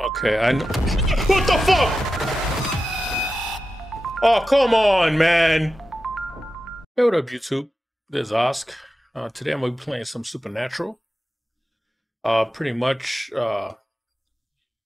Okay, I know. What the fuck? Oh, come on, man. Hey, what up, YouTube? This is Osk. Uh, today I'm going to be playing some Supernatural. Uh, pretty much, uh,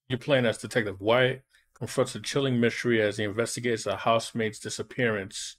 you're playing as Detective White, confronts a chilling mystery as he investigates a housemate's disappearance.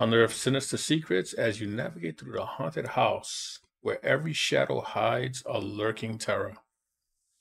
Unearth sinister secrets as you navigate through the haunted house, where every shadow hides a lurking terror.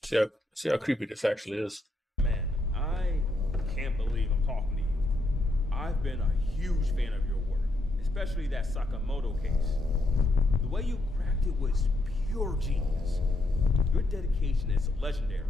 How, see how creepy this actually is. Man, I can't believe I'm talking to you. I've been a huge fan of your work, especially that Sakamoto case. The way you cracked it was pure genius. Your dedication is legendary.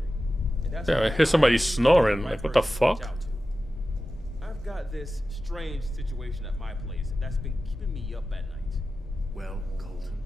And that's Yeah, I hear somebody snoring. Like, what the person to reach fuck? I've got this strange situation at my place that's been keeping me up at night. Well, Colton,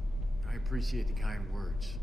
I appreciate the kind words.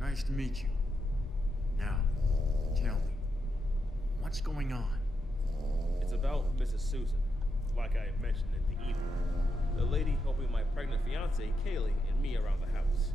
Nice to meet you. Now, tell me, what's going on? It's about Mrs. Susan, like I mentioned in the email. The lady helping my pregnant fiance, Kaylee, and me around the house.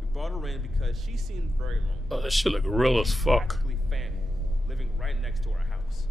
We brought her in because she seemed very lonely. Oh, this shit look real as fuck. Practically family, living right next to our house.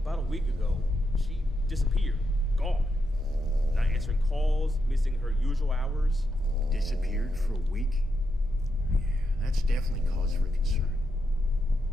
About a week ago, she disappeared, gone. Not answering calls, missing her usual hours. Disappeared for a week? Yeah, that's definitely cause for concern.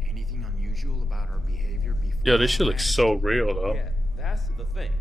Anything unusual about our behavior before? Yo, this shit we looks so real though. Yeah, that's the thing.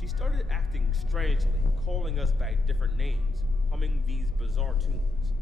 She started acting strangely, calling us by different names, humming these bizarre tunes.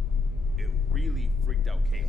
It really freaked out Kaylee.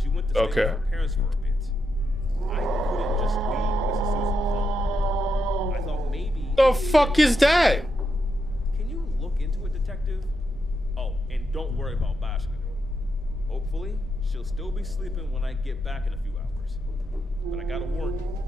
She went to stay Okay. with her parents for a bit. I couldn't just leave Mrs. Susan alone. I thought maybe. The fuck is that? Can you look into it, detective? Oh, and don't worry about Bashka. Hopefully, she'll still be sleeping when I get back in a few hours. But I gotta warn you,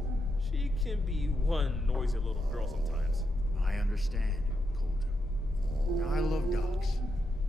she can be one noisy little girl sometimes. I understand, Colton. I love dogs.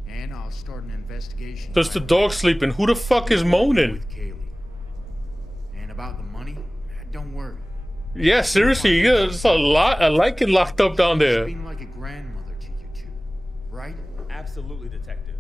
And I'll start an investigation. Does the dog sleeping? Who the fuck is moaning? with Kaylee. And about the money, don't worry. Yeah, seriously, yeah, there's a lot, I like it locked up down She's there. been like a grandmother to you two, right? Absolutely, detective.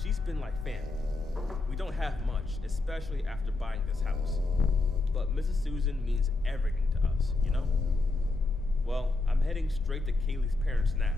She's been like family. We don't have much, especially after buying this house. But Mrs. Susan means everything to us, you know? Well, I'm heading straight to Kaylee's parents now.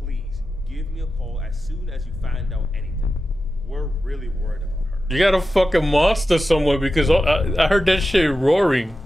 Please, give me a call as soon as you find out anything. We're really worried about her. You got a fucking monster somewhere because I, I heard that shit roaring.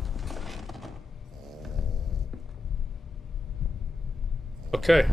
Okay.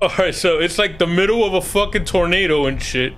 Alright, so it's like the middle of a fucking tornado and shit.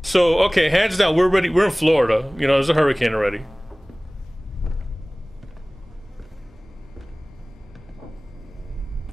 So, okay, hands down, we're ready. We're in Florida. You know, there's a hurricane already.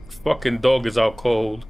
Fucking dog is out cold.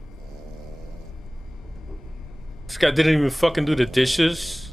This guy didn't even fucking do the dishes.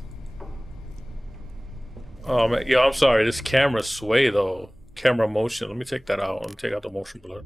Oh man, yo, I'm sorry. This camera sway though. Camera motion. Let me take that out. Let me take out the motion blur.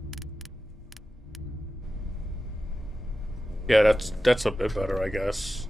Yeah, that's that's a bit better, I guess.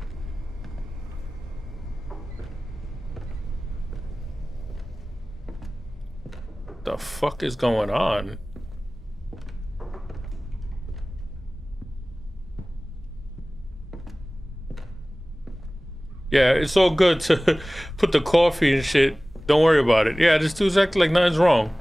The fuck is going on? Yeah, it's all good to put the coffee and shit. Don't worry about it. Yeah, this dude's acting like nothing's wrong.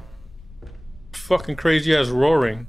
Fucking crazy ass roaring.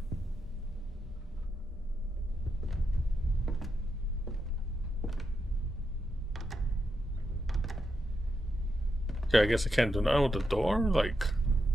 Okay, I guess I can't do nothing with the door. Like,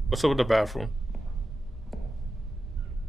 what's up with the bathroom?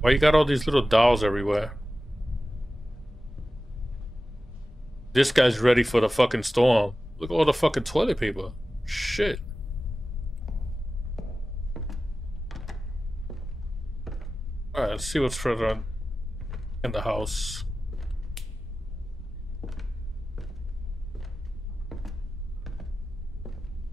Why you got all these little dolls everywhere? This guy's ready for the fucking storm. Look at all the fucking toilet paper. Shit. Alright, let's see what's further on in the house.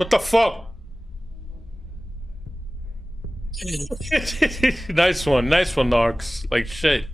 What the fuck? nice one, nice one, Narks. Like shit.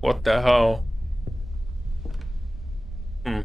What the hell? Hmm.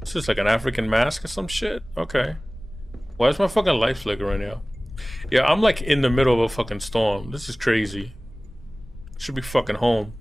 This is like an African mask or some shit? Okay. Why is my fucking light flickering now? Yeah, I'm like in the middle of a fucking storm. This is crazy. Should be fucking home.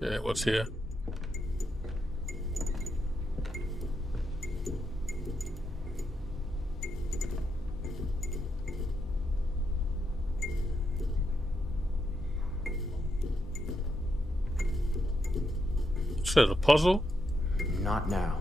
Yeah, what's here? Says a puzzle? Not now.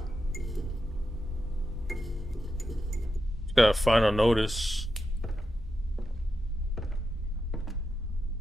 Got a final notice.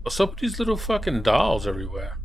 What's up with these little fucking dolls everywhere?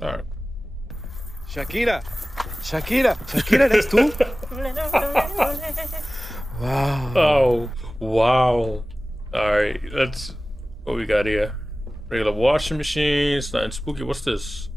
Alright. Shakira, Shakira, Shakira, ¿eres tú? wow. Oh, wow. Alright, let's... What we got here? Regular washing machines, nothing spooky. What's this?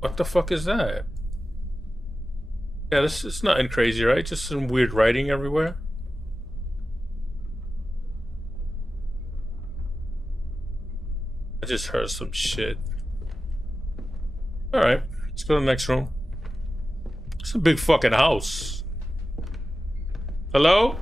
What the fuck is that? Yeah, this is nothing crazy, right? Just some weird writing everywhere. Just heard some shit. Alright, let's go to the next room. It's a big fucking house. Hello?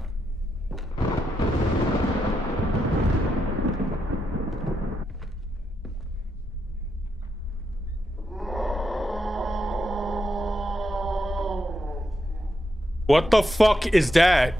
What the fuck is that?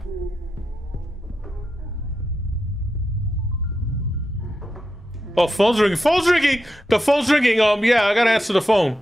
Oh, phone's ringing. Phone's ringing. The phone's ringing. Um, yeah, I gotta answer the phone.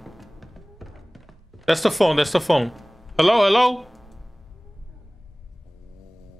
That's the phone. That's the phone. Hello, hello.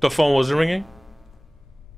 The phone wasn't ringing.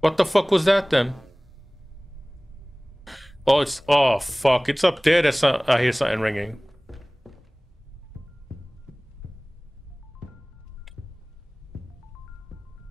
What the fuck was that then? Oh, it's oh fuck! It's up there. That's not. I hear something ringing.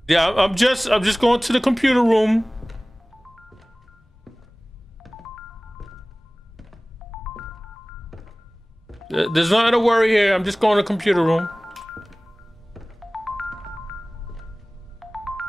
Yeah, I'm just I'm just going to the computer room. There's nothing to worry here. I'm just going to the computer room.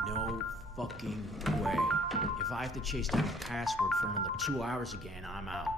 No fucking way. If I have to chase down a password for another two hours again, I'm out.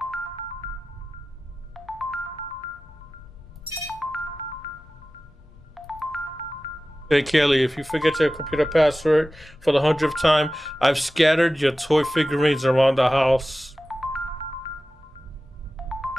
Hey Kelly, if you forget your computer password for the hundredth time, I've scattered your toy figurines around the house.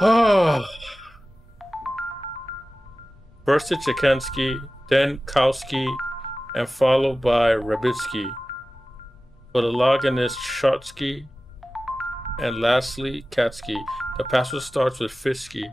Oh. Chikensky, then Kowski, and followed by Rabitsky. For the login is Shartsky, and lastly Katsky. The password starts with Fisky.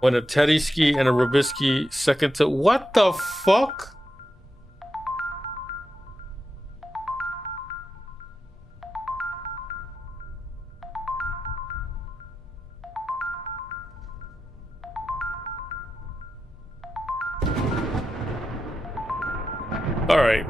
When a Teddyski and a Rabitsky second to what the fuck?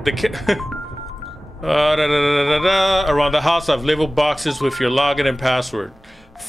The uh, around the house, I've labeled boxes with your login and password.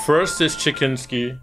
First is Chikinsky,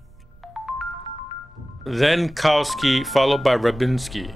then Kowski, followed by Rabinski.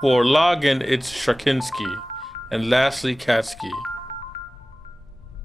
For login, it's Shakinsky, and lastly Katsky.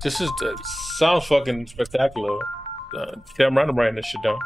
This is uh, sounds fucking spectacular. Uh, yeah, I'm writing this shit down.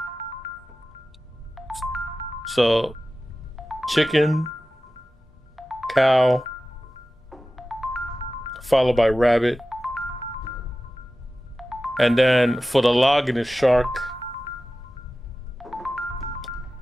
So, chicken, cow, followed by rabbit. And then for the login is shark.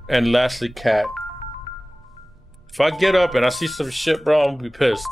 And lastly, cat. If I get up and I see some shit, bro, I'm gonna be pissed.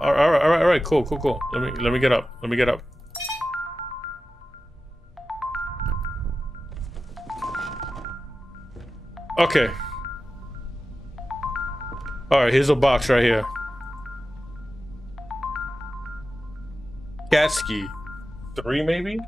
All right, all right, all right, all right, cool, cool, cool. Let me let me get up. Let me get up. Okay. All right, here's a box right here. Katsky. Three, maybe?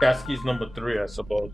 Katsky's number three, I suppose.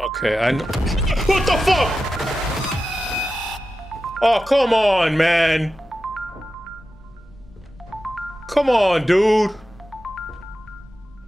Okay, I know. What the fuck? Oh, come on, man. Come on, dude.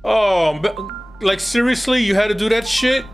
Oh, like seriously, you had to do that shit?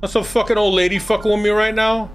That's a fucking old lady fucking with me right now?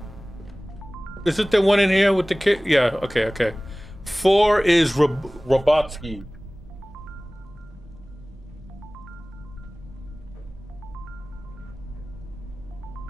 Is it the one in here with the kid? Yeah, okay, okay. Four is Rob Robotsky.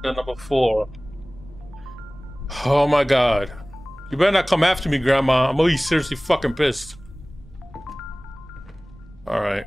Number four. Oh my god. You better not come after me, Grandma. I'm gonna be seriously fucking pissed. Alright.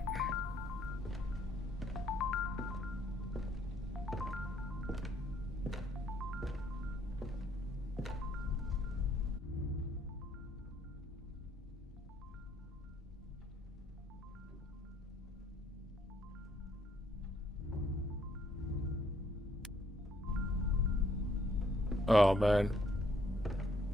Oh man.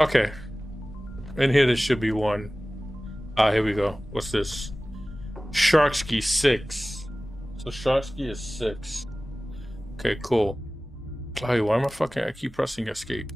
Okay. In here there should be one. Ah, here we go. What's this? Sharksky 6. So Sharksky is 6. Okay, cool. Why am I fucking... I keep pressing escape.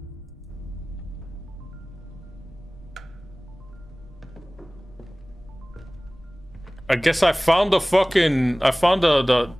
I guess I found the fucking... I found the... The,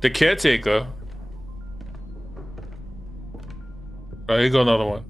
the caretaker. Alright, here go another one.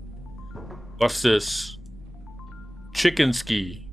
What's this? Chicken ski.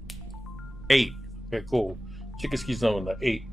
Eight. Okay, cool. Chicken ski's number eight.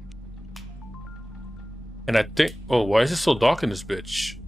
And I think oh why is it so dark in this bitch?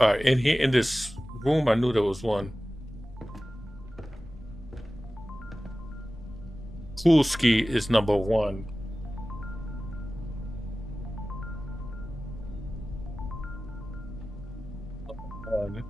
Alright, in here in this room I knew there was one. Cool ski is number one. One.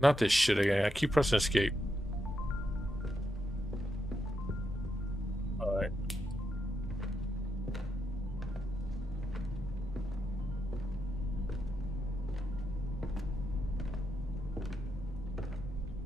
Not this shit again. I keep pressing escape. Alright.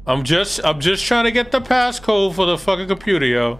I'm just I'm just trying to get the passcode for the fucking computer, yo.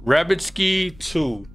Rabbit Ski 2.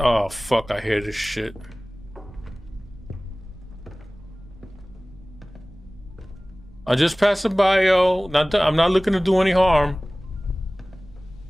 Oh fuck, I hear this shit. I'm just passing by, yo. Not I'm not looking to do any harm.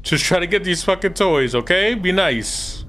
Just try to get these fucking toys, okay? Be nice.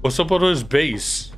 What's up with his base?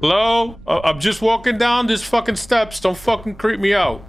Hello? Uh, I'm just walking down these fucking steps. Don't fucking creep me out.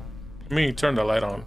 Me turn the light on.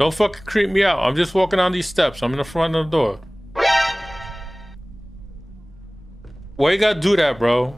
Don't fucking creep me out. I'm just walking down these steps. I'm in the front of the door. Why you gotta do that, bro?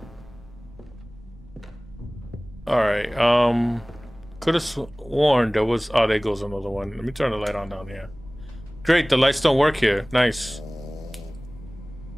Alright, um... Could have sworn there was... Oh, there goes another one. Let me turn the light on down here. Great, the lights don't work here. Nice.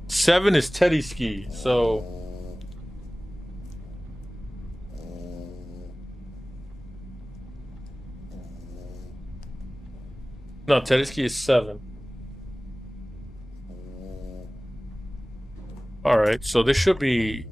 Seven is Teddy Ski, so... No, Tedeschi is seven. All right, so this should be.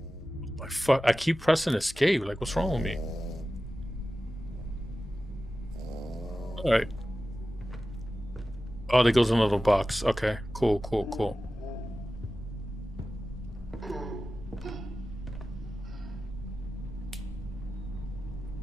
I keep pressing escape. Like, what's wrong with me? All right. Oh, there goes another box. Okay, cool, cool, cool.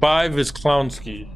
Five is Clownski.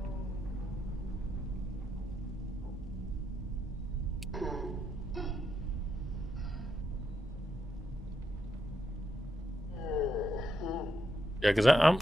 Yeah, because I'm...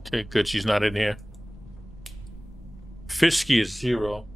Okay, good. She's not in here. Fisky is zero.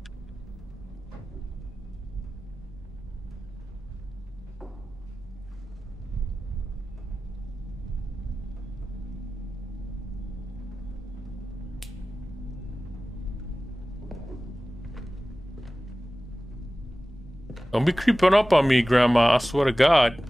Don't be creeping up on me, Grandma. I swear to God.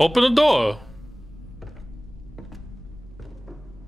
Open the door.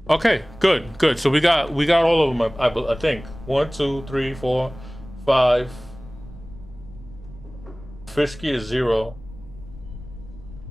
Okay, good, good. So we got we got all of them. I, I, think one, two, three, four, five. Frisky is zero.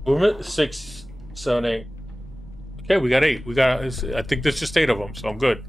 Movement six, seven, eight. Okay, we got eight. We got. I think there's just eight of them, so I'm good.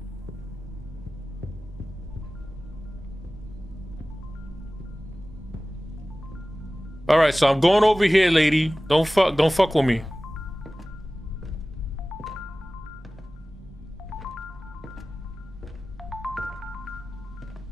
All right, so I'm going over here, lady. Don't fuck, don't fuck with me.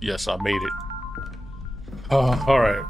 Yes, I made it. Uh, all right.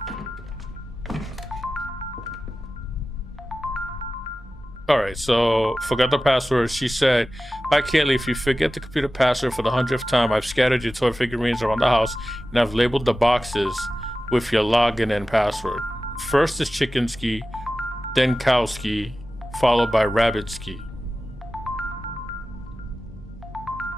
All right, so forgot the password. She said, Hi, Kaylee, if you forget the computer password for the hundredth time, I've scattered your toy figurines around the house and I've labeled the boxes with your login and password. First is Chicken Ski, then Kowski, followed by Rabbit Ski.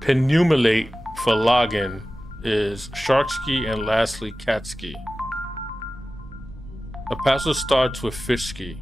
Penumulate for login is Sharkski and lastly Catski. The password starts with Fishski,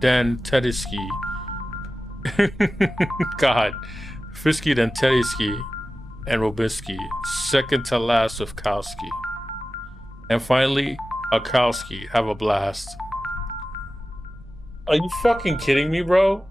then Teddyski. God. Fishski, then Teddyski, and Robinski. Second to last with Kowski. And finally, Akowski. Have a blast. Are you fucking kidding me, bro?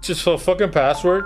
Just for a fucking password?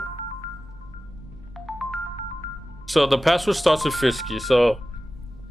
So the password starts with Fisky. So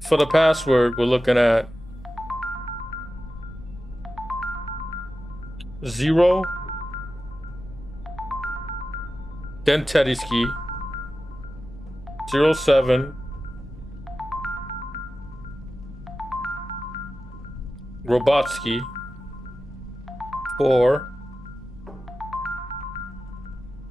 for the password, we're looking at zero, then Teddy Ski, zero seven, Robotsky, four,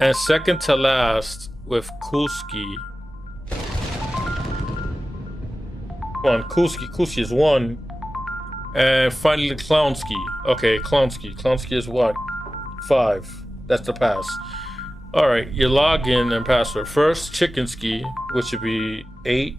and second to last with Kulski. One, Kulski, Kulski is one. And finally Clownsky. Okay, Clownsky. Clownsky is what? Five. That's the pass. Alright, your login and password. First, Chicken Ski, which would be eight.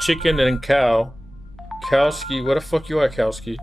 Chicken and cow. Kowski. Where the fuck you at, Kowski?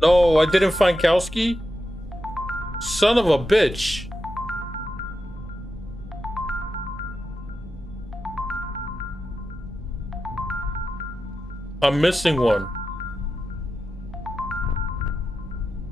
No, I didn't find Kowski. Son of a bitch. I'm missing one.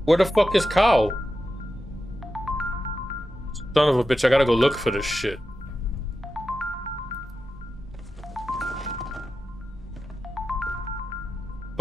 Where the fuck is Cow? Son of a bitch, I gotta go look for this shit.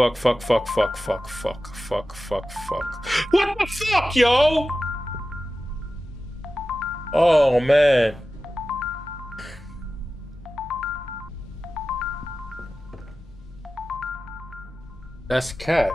Fuck, fuck, fuck, fuck, fuck, fuck, fuck, fuck, fuck. What the fuck, yo? Oh, man. That's cat.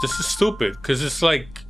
This is stupid, because it's like...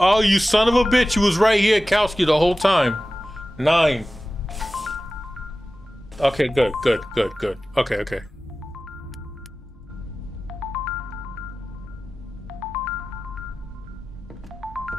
Oh, you son of a bitch, you was right here, Kowski, the whole time. Nine. Okay, good, good, good, good. Okay, okay.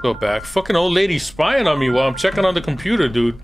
Go back. Fucking old lady spying on me while I'm checking on the computer, dude.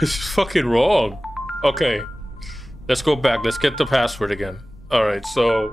This is fucking wrong. Okay. Let's go back. Let's get the password again. All right, so...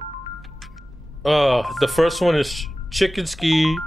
Uh, the first one is chicken ski,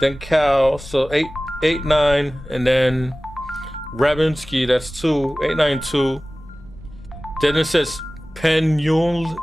then cow, so eight, eight, nine, and then Rabinsky, that's two, eight, nine, two. Then it says penul,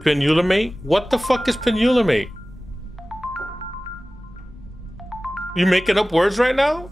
penulamate. What the fuck is penulamate? You making up words right now?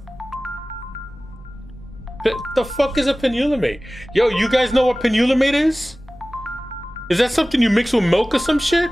The fuck is a penulamate? Yo, you guys know what penulamate is? Is that something you mix with milk or some shit?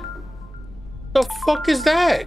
The fuck is that?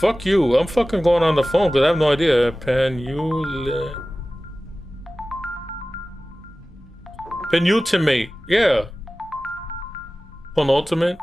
Fuck you. I'm fucking going on the phone because I have no idea. Penula... Penultimate. Yeah. Penultimate.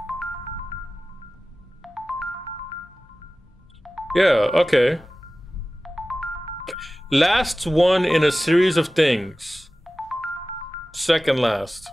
Yeah, okay. Last one in a series of things. Second last.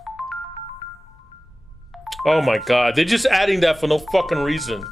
Oh my god, they're just adding that for no fucking reason.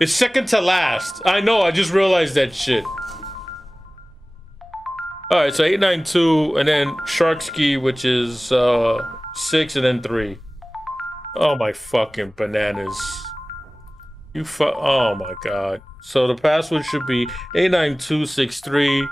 It's second to last. I know, I just realized that shit. Alright, so 892, and then Sharkski, which is uh, 6, and then 3. Oh my fucking bananas. You fu- Oh my god. So the password should be 89263.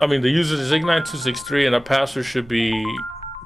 I mean, the user is 89263, and the password should be...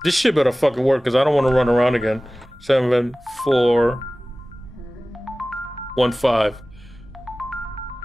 This shit better fucking work, because I don't want to run around again. 7, 4, 1, 5.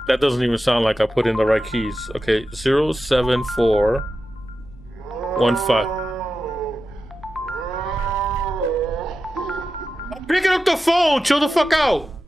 That doesn't even sound like I put in the right keys. Okay, 0, 7, 4, 1, 5. I'm picking up the phone! Chill the fuck out!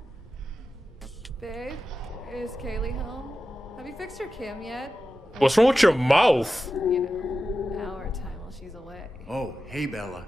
Babe, Is Kaylee home? Have you fixed her cam yet? What's wrong with your mouth? You know, our time while she's away. Oh, hey, Bella.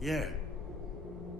Yeah.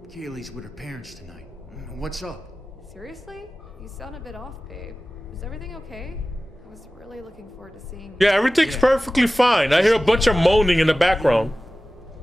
Kaylee's with her parents tonight. Mm, what's up? Seriously? You sound a bit off, babe. Is everything okay? I was really looking forward to seeing you. Yeah, everything's Yeah. perfectly fine. I hear a bunch of moaning in the background.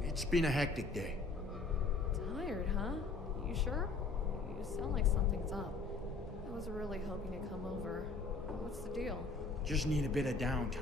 It's been a hectic day. Tired, huh? You sure? You sound like something's up. I was really hoping to come over. What's the deal? Just need a bit of downtime.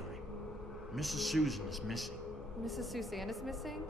Mrs. Susan is missing. Mrs. Suzanne is missing?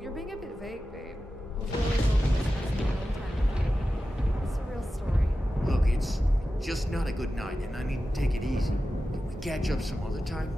You're being a bit vague, babe. I was really hoping to spend some alone time with you. What's the real story? Look, it's just not a good night, and I need to take it easy. Can we catch up some other time?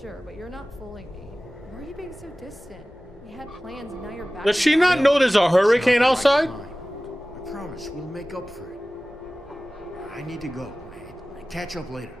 Sure, but you're not fooling me. Why are you being so distant? We had plans and now you're back. Does she not know there's a hurricane outside? right. I promise we'll make up for it. I need to go. Catch up later.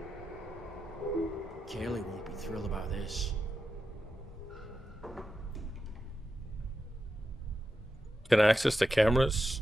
Kaylee won't be thrilled about this. Can I access the cameras?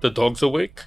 The dog's awake?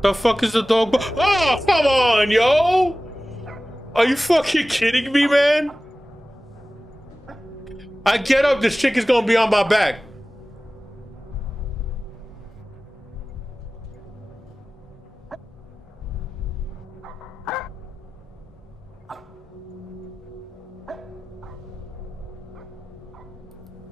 The fuck is the dog? Oh, come on, yo! Are you fucking kidding me, man? I get up, this chick is gonna be on my back.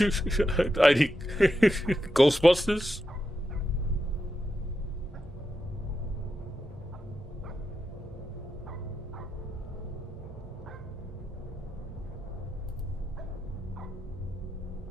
I need Ghostbusters.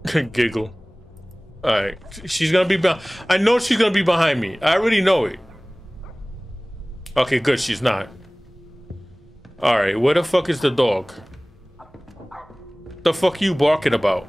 Giggle. All right, she's gonna be behind. I know she's gonna be behind me. I already know it. Okay, good. She's not. All right, where the fuck is the dog? The fuck you barking about?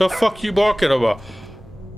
The fuck you barking about?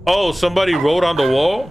Oh, somebody wrote on the wall?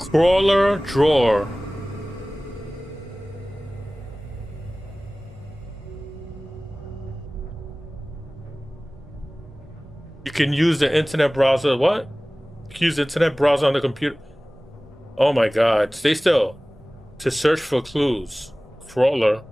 Crawler drawer. You can use the internet browser. What? Use the internet browser on the computer. Oh my god. Stay still. To search for clues. Crawler.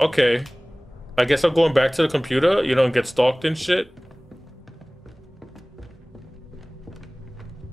Okay. I guess I'm going back to the computer, you know, and get stalked and shit.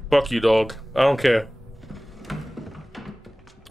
Fuck you, dog. I don't care.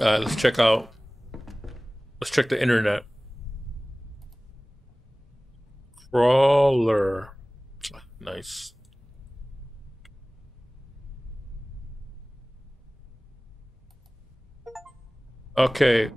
Alright, let's check out. Let's check the internet. Crawler. Nice. Okay.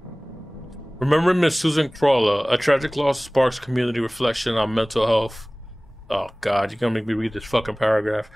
Remembering Miss Susan Crawler, a tragic loss sparks community reflection on mental health. Oh God, you're gonna make me read this fucking paragraph.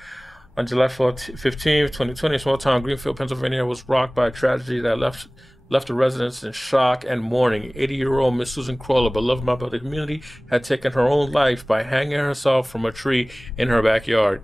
On July 14, 15, 2020, small town Greenfield, Pennsylvania was rocked by a tragedy that left left the residents in shock and mourning. 80-year-old Miss Susan Crawler, beloved of the community, had taken her own life by hanging herself from a tree in her backyard.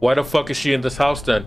Why the fuck is she in this house then?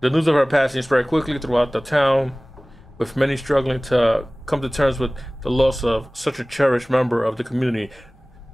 The news of her passing spread quickly throughout the town, with many struggling to come to terms with the loss of such a cherished member of the community.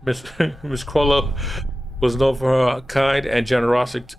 Miss Miss Crawler was known for her kind and generosity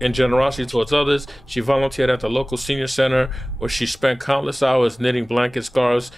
and generosity towards others. She volunteered at the local senior center where she spent countless hours knitting blanket scarves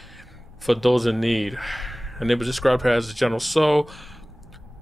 for those in need. Her neighbors described her as a gentle soul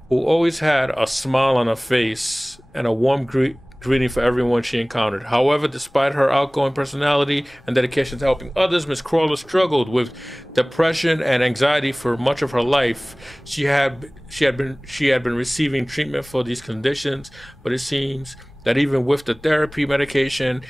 who always had a smile on her face and a warm gre- greeting for everyone she encountered. However, despite her outgoing personality and dedication to helping others, Miss Crawler struggled with depression and anxiety for much of her life. She had she had been she had been receiving treatment for these conditions, but it seems that even with the therapy medication,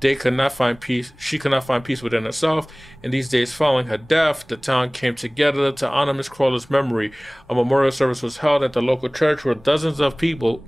they could not find peace. She could not find peace within herself. In these days following her death, the town came together to honor Miss Crawler's memory. A memorial service was held at the local church where dozens of people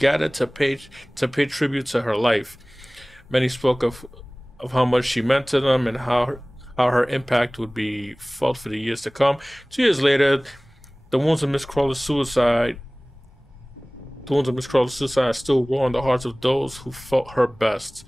gathered to pay to pay tribute to her life. Many spoke of of how much she meant to them and how how her impact would be felt for the years to come. Two years later, the wounds of Miss Crawler's suicide, the wounds of Miss Crawler's suicide still roar in the hearts of those who felt her best.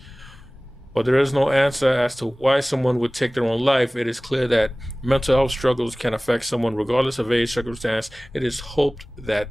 While there is no answer as to why someone would take their own life, it is clear that mental health struggles can affect someone regardless of age, circumstance. It is hoped that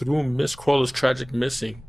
through Miss Crawler's tragic missing,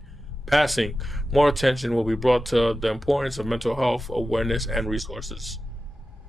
passing, more attention will be brought to the importance of mental health awareness and resources.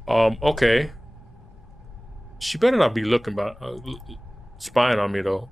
Um, okay. She better not be looking by, uh, spying on me though.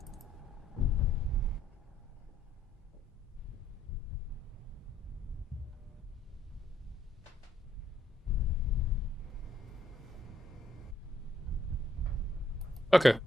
Okay.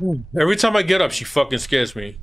Every time I get up, she fucking scares me.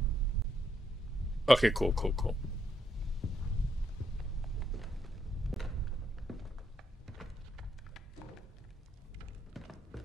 Okay, cool, cool, cool.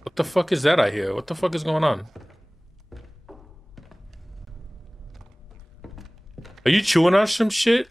What the fuck is that I hear? What the fuck is going on? Are you chewing on some shit?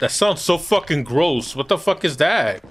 That sounds so fucking gross. What the fuck is that?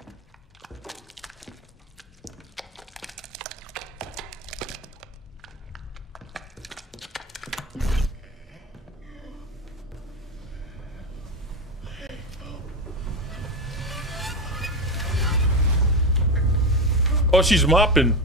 Oh, she's mopping.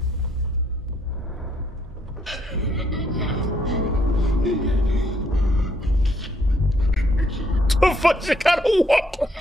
the fuck? She gotta walk.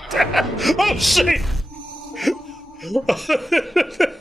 Oh shit!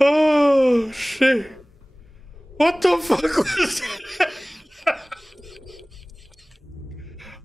oh shit! What the fuck was that?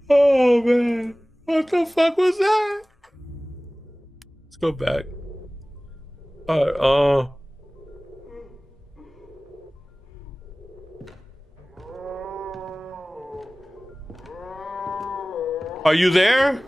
oh man! What the fuck was that? Let's go back. Uh. Are you there?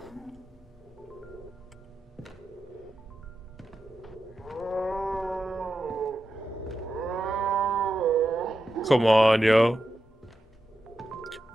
Come on, yo.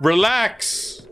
Relax.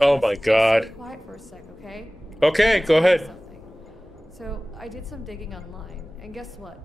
Oh my god. quiet for a sec, okay? Okay, go ahead. So I did some digging online, and guess what?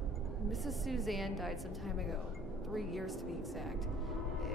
Mrs. Suzanne died some time ago. Three years to be exact.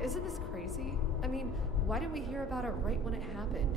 Isn't this crazy? I mean, why didn't we hear about it right when it happened?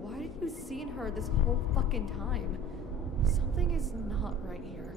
Why did you seen her this whole fucking time? Something is not right here.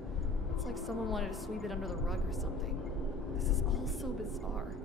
It's like someone wanted to sweep it under the rug or something. This is all so bizarre.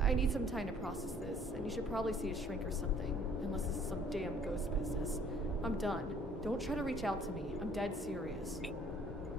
I need some time to process this, and you should probably see a shrink or something, unless this is some damn ghost business. I'm done. Don't try to reach out to me. I'm dead serious.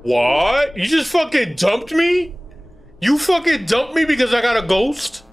What? You just fucking dumped me? You fucking dumped me because I got a ghost?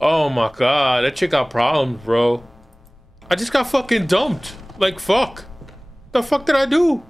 Oh my god, that chick got problems, bro. I just got fucking dumped. Like, fuck. The fuck did I do?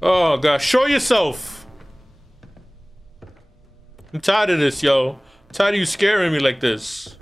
Oh god, show yourself. I'm tired of this, yo. I'm tired of you scaring me like this.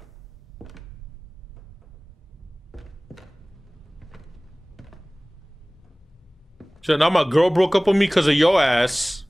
So now my girl broke up with me because of your ass.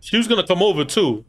She was gonna come over too.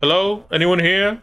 Hello? Anyone here?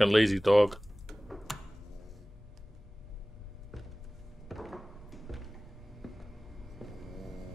Fucking lazy dog.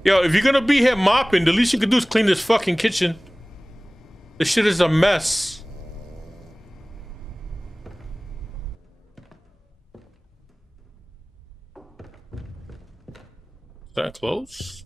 Yo, if you're gonna be here mopping, the least you can do is clean this fucking kitchen. This shit is a mess. Is that close?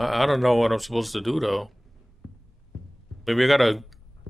I, I don't know what I'm supposed to do though. Maybe I gotta.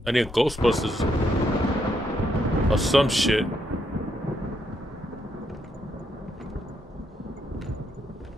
I need Ghostbusters or some shit.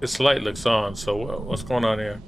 This light looks on, so what's going on here?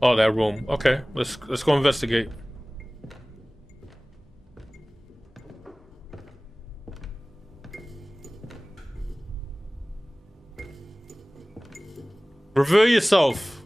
Oh, that room. Okay, let's let's go investigate. Reveal yourself.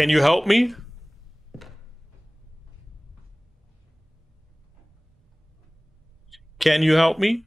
Can you help me? Can you help me?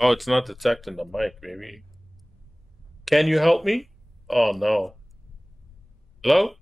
Oh, it's not detecting the mic, maybe. Can you help me? Oh, no. Hello?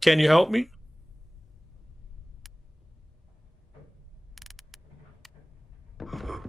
Can you help me?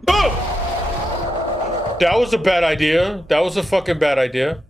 Oh! That was a bad idea. That was a fucking bad idea.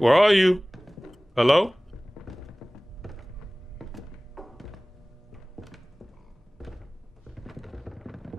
Where are you? Hello?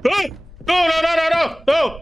No, no, no, no, no!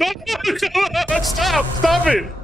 No, Stop! Stop it!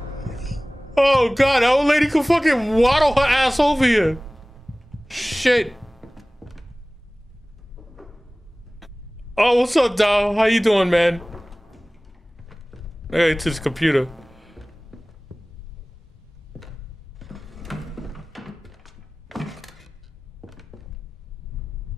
Oh god, that old lady could fucking waddle her ass over here. Shit. Oh, what's up, Dow? How you doing, man? Hey, to his computer.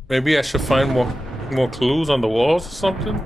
Maybe I should find more more clues on the walls or something.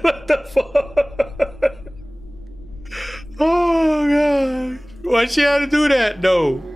what the fuck? Oh god! Why'd she have to do that? No.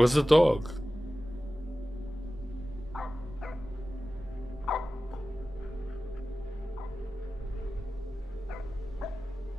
Where's the dog?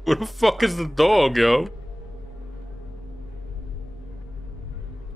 Where the fuck is the dog, yo?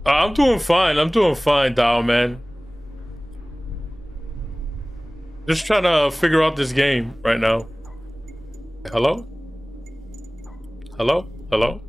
Uh, I'm doing fine. I'm doing fine, Dow, man. Just trying to figure out this game right now. Hello? Hello? Hello?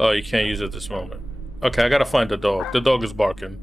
Oh, you can't use it this moment. Okay, I gotta find the dog. The dog is barking.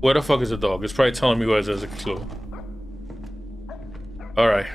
Where the fuck is the dog? It's probably telling me where there's a clue. Alright.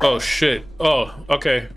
Oh shit. Oh, okay.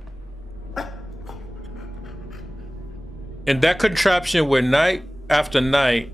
In that contraption where night after night,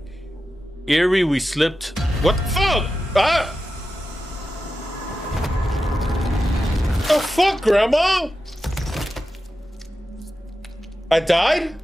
eerie we slipped. What the fuck? Ah! The fuck, Grandma? I died?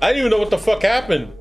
I didn't even know what the fuck happened.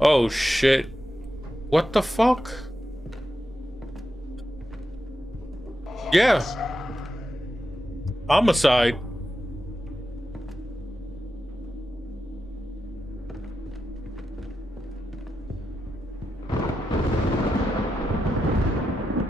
Oh shit. What the fuck? Yeah. Homicide.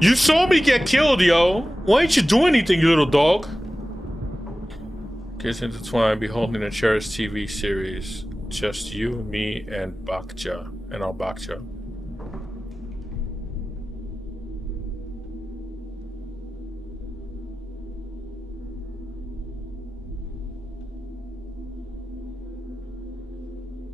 You saw me get killed, yo. Why didn't you do anything, you little dog? Kids intertwined, beholding a cherished TV series. Just you, me, and Bakja. And our Bakja.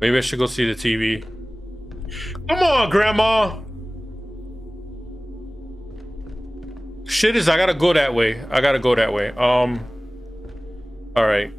Maybe I should go see the TV. Come on, Grandma! Shit is, I gotta go that way. I gotta go that way. Um... All right.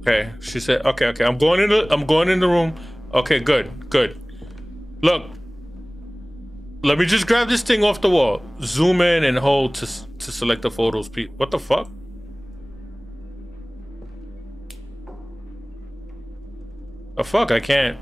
Okay, she said, okay, okay, I'm going in the, I'm going in the room. Okay, good, good. Look, let me just grab this thing off the wall. Zoom in and hold to, to select the photos. What the fuck? Oh, fuck, I can't.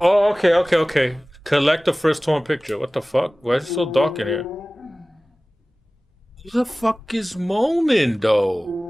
Oh, okay, okay, okay. Collect the first torn picture. What the fuck? Why is it so dark in here? Who the fuck is moaning, though?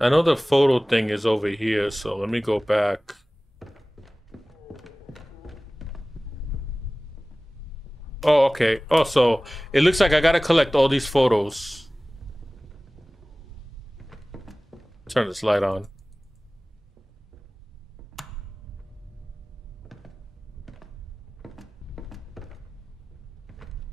I know the photo thing is over here, so let me go back. Oh, okay. Oh, so it looks like I gotta collect all these photos. Turn this light on.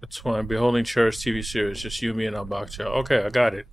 That's why I'm beholding cherished TV series. Just you, me, and Albakcha. Okay, I got it.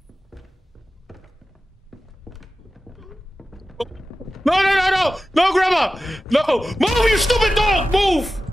No, no, no, no! No, Grandma! No! Move, you stupid dog! Move!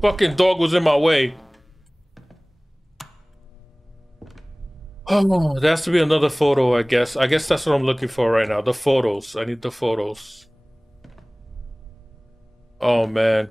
Fucking dog was in my way. Oh, there has to be another photo, I guess. I guess that's what I'm looking for right now. The photos. I need the photos. Oh, man.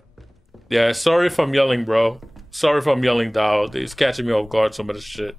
Yeah, sorry if I'm yelling, bro. Sorry if I'm yelling down. He's catching me off guard, some of this shit.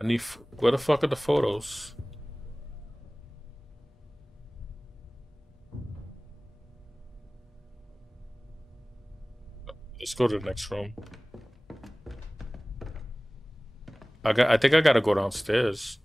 I need... Where the fuck are the photos? Let's go to the next room. I got. I think I gotta go downstairs.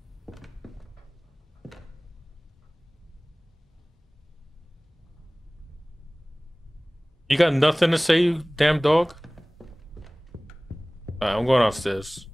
You got nothing to say, you damn dog? Alright, I'm going upstairs.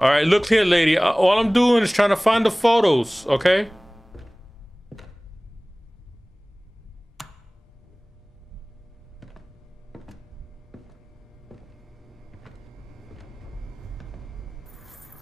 Alright, look here, lady. Uh, all I'm doing is trying to find the photos, okay?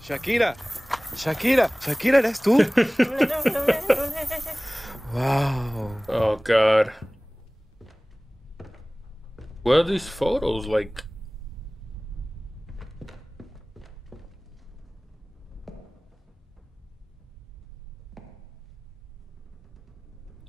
Shakira, Shakira, Shakira, ¿eres tú? wow. Oh god. Where are these photos? Like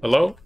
Hello?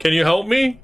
Can you help me?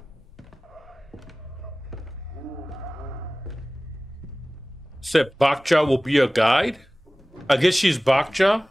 Said Bakcha will be a guide? I guess she's Bakcha?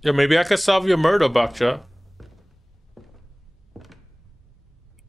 Yeah, maybe I could solve your murder, Bakcha.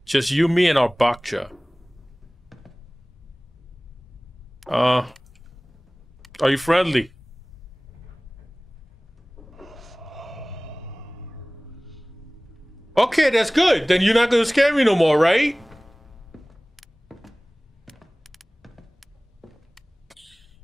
Just you, me, and our Bakcha. Uh, are you friendly? Okay, that's good. Then you're not gonna scare me no more, right?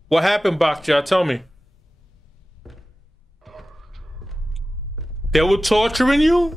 What happened, Bakcha? Tell me. They were torturing you?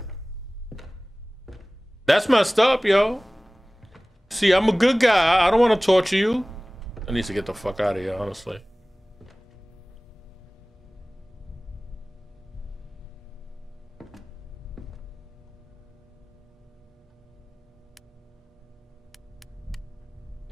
That's messed up, yo. See, I'm a good guy. I don't want to torture you. I need to get the fuck out of here, honestly.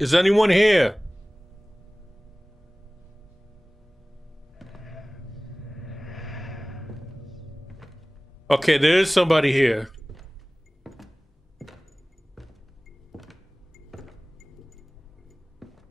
Is anyone here? Okay, there is somebody here.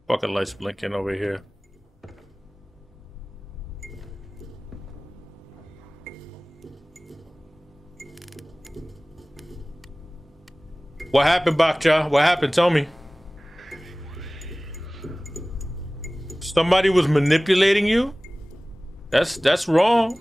Fucking lights blinking over here. What happened, Bakcha? What happened? Tell me. Somebody was manipulating you? That's that's wrong.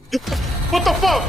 What the fuck?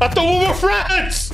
I thought we were friends!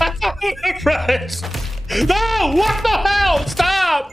I thought we were friends! No! What the hell? Stop!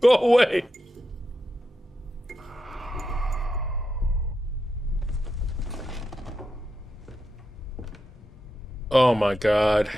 Go away. Oh my god.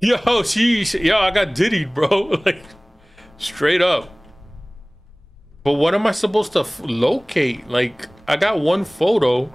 Yo, sheesh. Yo, I got diddied, bro. Like, straight up. But what am I supposed to locate? Like, I got one photo.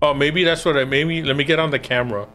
Oh, maybe that's what I... Maybe... Let me get on the camera.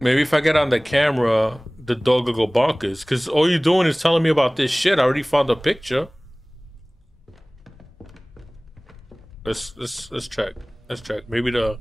Maybe if I get on the camera, the dog will go bonkers. Because all you're doing is telling me about this shit. I already found a picture. Let's let's let's check. Let's check. Maybe the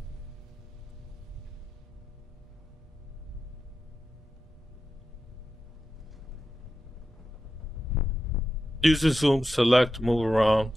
Use the zoom, select, move around.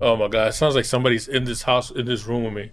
Oh my god, it sounds like somebody's in this house, in this room with me.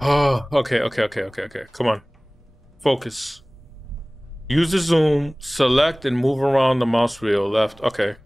Oh, okay, okay, okay, okay, okay. Come on. Focus. Use the zoom, select and move around the mouse wheel left. Okay.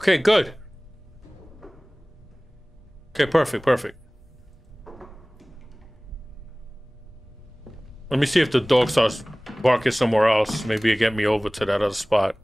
Okay, good. Okay, perfect, perfect. Let me see if the dog starts barking somewhere else. Maybe it get me over to that other spot.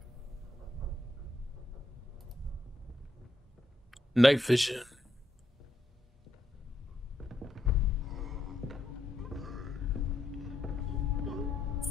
Night vision.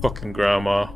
Fucking grandma.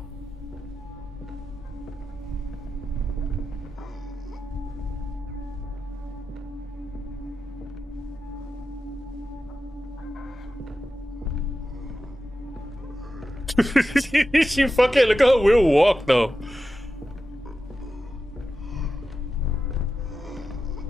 she fucking look her weird walk though.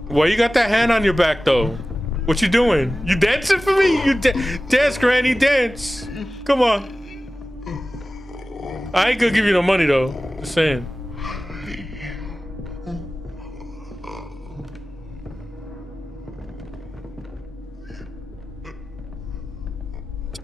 Why you got that hand on your back though? What you doing? You dancing for me? You da dance, Granny, dance. Come on. I ain't gonna give you no money though. Just saying.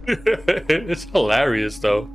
it's hilarious though.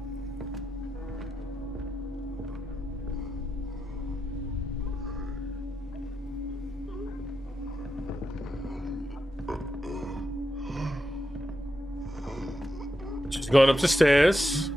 She's going up the stairs.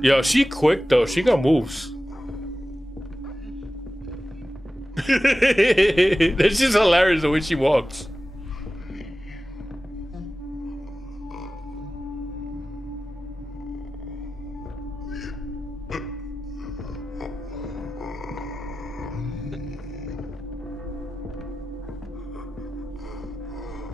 Yo, she quick though. She got moves. this is hilarious the way she walks.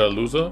The loser?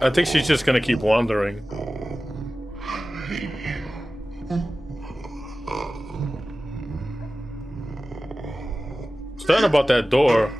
I think she's just gonna keep wandering. About that door.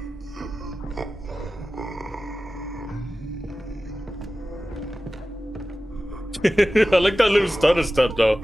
I like that little stutter step though.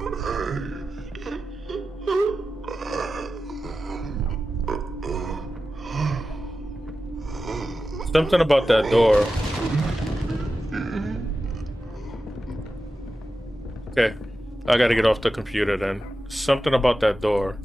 Something about that door. Okay. I gotta get off the computer then. Something about that door.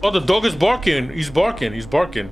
Oh, the dog is barking. He's barking. He's barking.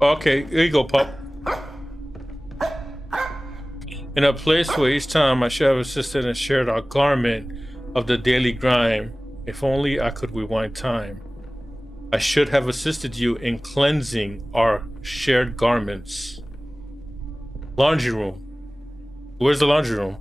Okay, here you go, pup. In a place where each time I should have assisted and shared our garment of the daily grime, if only I could rewind time. I should have assisted you in cleansing our shared garments. Laundry room. Where's the laundry room?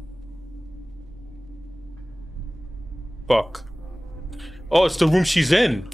Fuck. Oh, it's the room she's in.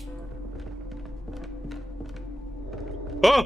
Oh!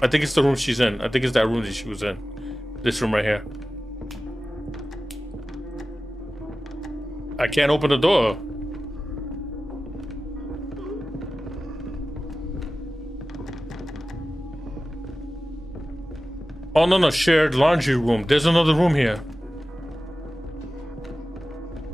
I think it's the room she's in. I think it's that room that she was in. This room right here. I can't open the door. Oh, no, no, shared laundry room. There's another room here.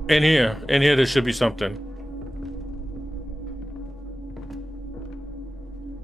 In here. In here, there should be something.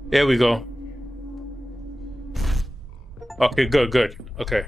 There we go. Okay, good, good. Okay.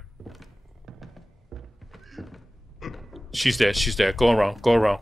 She's there, she's there. Go around, go around.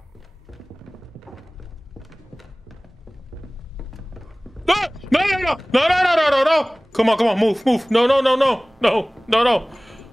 No! No, no, no! No, no, no, no, no, no! Come on, come on, move, move. No, no, no, no. No, no, no.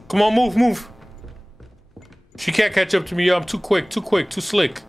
Come on, move, move. She can't catch up to me. I'm too quick, too quick, too slick.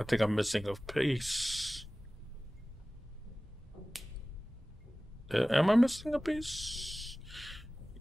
I think I'm missing a piece. Uh, am I missing a piece?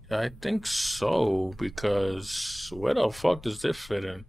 I think so, because where the fuck does this fit in?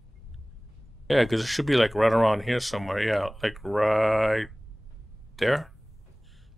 Yeah, because it should be like right around here somewhere. Yeah, like right there.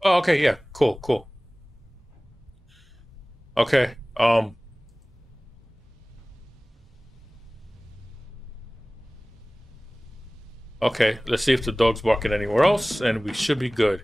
Oh, okay, yeah, cool, cool. Okay, um, Okay, let's see if the dog's barking anywhere else, and we should be good.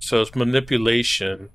So it's manipulation.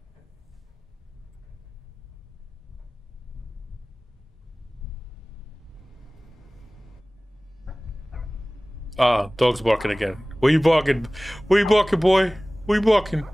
Ah, dog's barking again. Where you barking? Where you barking, boy? Where you barking?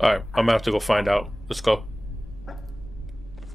Alright, I'm gonna have to go find out. Let's go.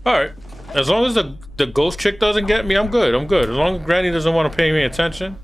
Alright. As long as the, the ghost chick doesn't get me, I'm good. I'm good. As long as Granny doesn't want to pay me attention.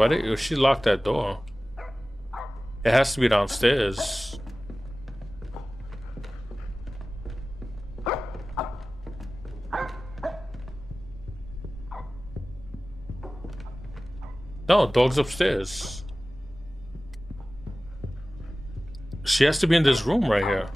Why did oh, she lock that door? It has to be downstairs. No, dog's upstairs. She has to be in this room right here.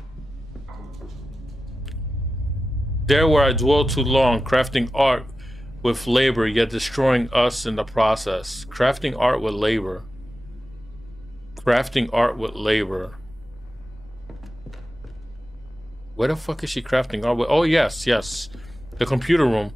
There where I dwell too long, crafting art with labor, yet destroying us in the process. Crafting art with labor. Crafting art with labor. Where the fuck is she crafting art with? Oh, yes, yes. The computer room.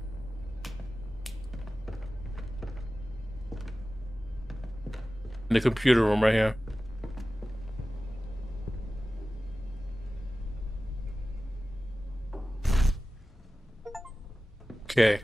In the computer room right here. Okay.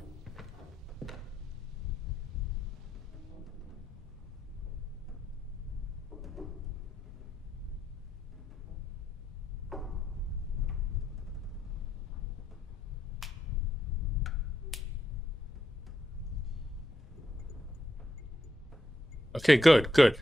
Okay, good, good.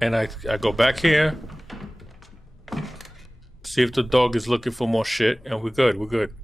And I, I go back here. See if the dog is looking for more shit. And we're good, we're good.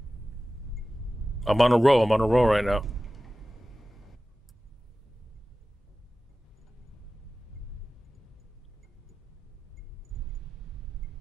I'm on a roll, I'm on a roll right now.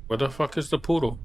Where the fuck is the poodle?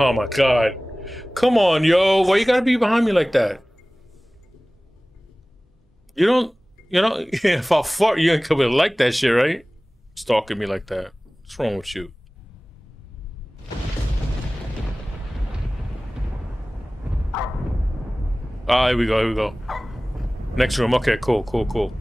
Oh my god. Come on, yo. Why you gotta be behind me like that? You don't, you know, if I fart, you ain't gonna like that shit, right? Stalking me like that. What's wrong with you? Ah, here we go, here we go. Next room. Okay, cool, cool, cool.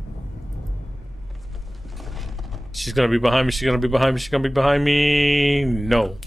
She's gonna be behind me, she's gonna be behind me, she's gonna be behind me. No.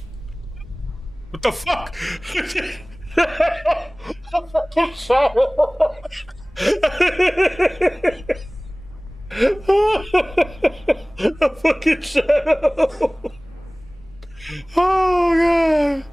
What the fuck? fucking shadow. a fucking shadow. Oh god.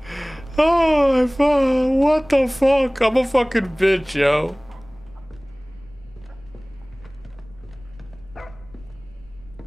Oh fuck. Uh, what the fuck? I'm a fucking bitch, yo.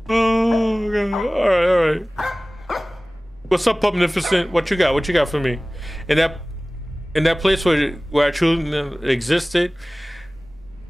Oh god. Alright, alright. What's up, Pubnificent? What you got? What you got for me? In that in that place where where I truly existed,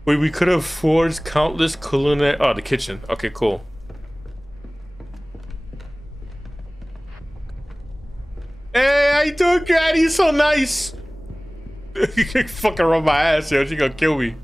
where we could have forged countless culinary. Oh, the kitchen. Okay, cool. Hey, how you doing, Granny? You're so nice. you can fucking rub my ass, yo. She gonna kill me.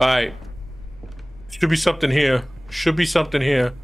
All right. Should be something here. Should be something here.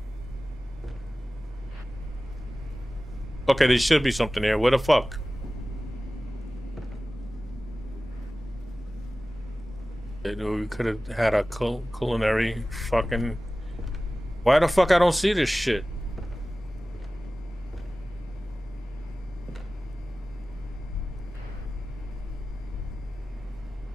Okay, there should be something here. Where the fuck? We could have had a cul culinary fucking... Why the fuck I don't see this shit?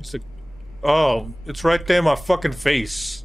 It's a... Oh, it's right there in my fucking face.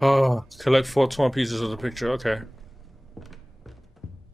Oh, collect four torn pieces of the picture. Okay.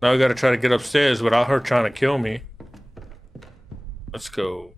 Now we gotta try to get upstairs without her trying to kill me. Let's go.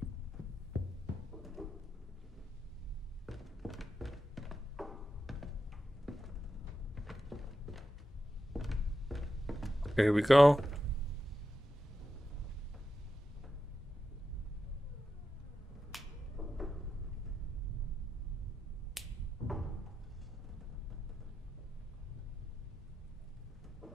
Here we go.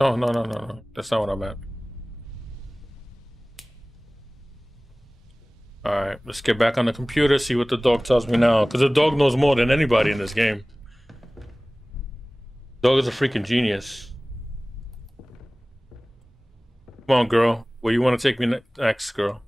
Oh, no, no, no, no. That's not what I meant. Alright, let's get back on the computer, see what the dog tells me now. Because the dog knows more than anybody in this game. Dog is a freaking genius. Come on, girl. Where you want to take me next, girl?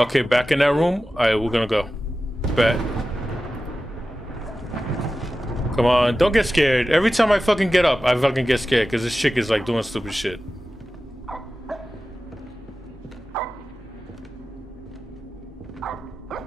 Okay, back in that room. Alright, we're gonna go. Bet. Come on, don't get scared. Every time I fucking get up, I fucking get scared because this chick is like doing stupid shit.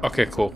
Okay, cool.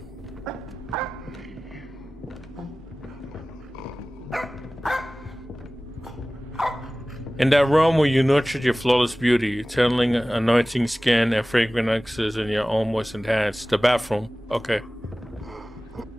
In that realm where you nurtured your flawless beauty, channeling anointing skin and fragrant fragrances in your own moistened hands. The bathroom. Okay.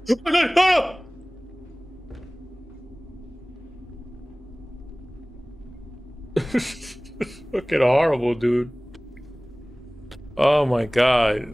Fucking horrible, dude. Oh my god.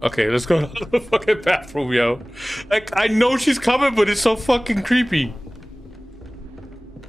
Okay, let's go to the fucking bathroom, yo. Like, I know she's coming, but it's so fucking creepy.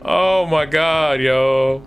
Oh my god, yo.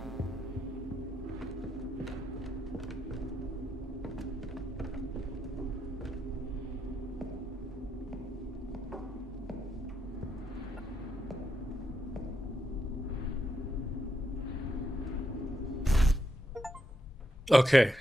Okay.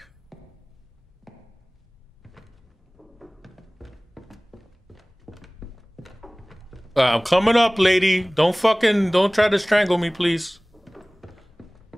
Uh, I'm coming up, lady. Don't fucking, don't try to strangle me, please.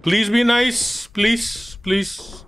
Please be nice. Please, please.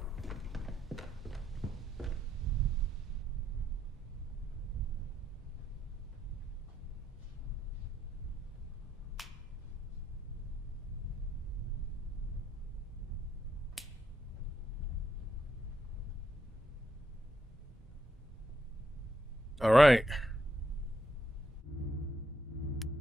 All right.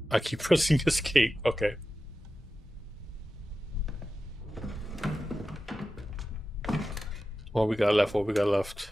I keep pressing escape. Okay. What we got left? What we got left?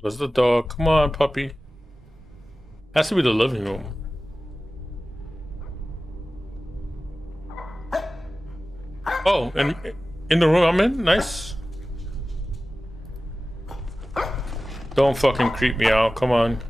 Where's the dog? Come on, puppy. Has to be the living room. Oh, and in the room I'm in? Nice. Don't fucking creep me out. Come on.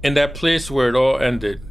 In that place where it all ended,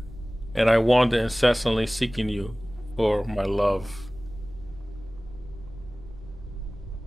and I wandered incessantly seeking you for my love.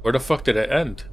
Where the fuck did it end?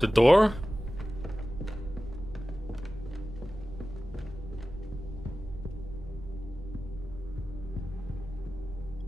The door?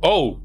Oh.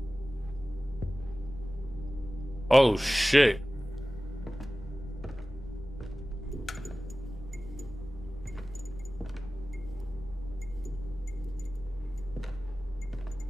Oh, shit.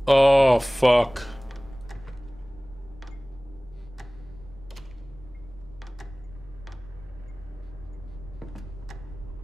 Oh, fuck.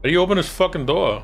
Are you open this fucking door?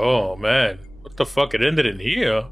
Oh man, what the fuck? It ended in here.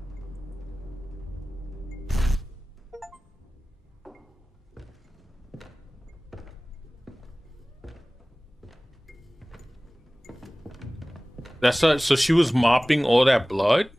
That's not, so she was mopping all that blood?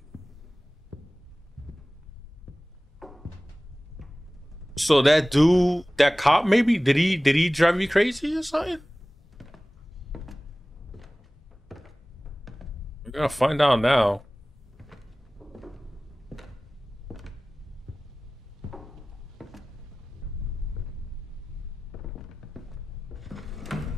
So that dude, that cop maybe, did he did he drive you crazy or something? Gonna find out now.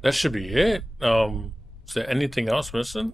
That should be it. Um, is there anything else missing?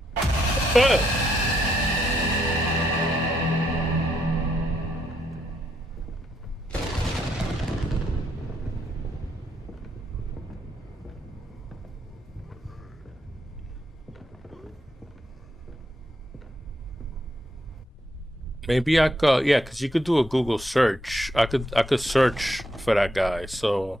Maybe I could, yeah, because you could do a Google search. I could, I could search for that guy. So,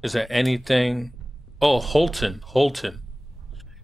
is there anything? Oh, Holton, Holton.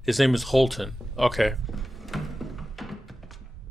His name is Holton. Okay.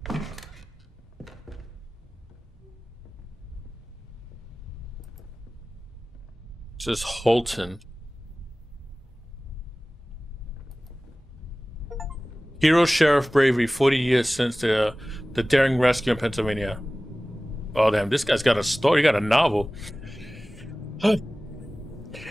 It says Holton. Hero Sheriff Bravery, 40 years since the the daring rescue in Pennsylvania. Oh damn, this guy's got a story, he got a novel. in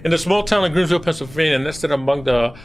the small town of Greensville, Pennsylvania, nested among the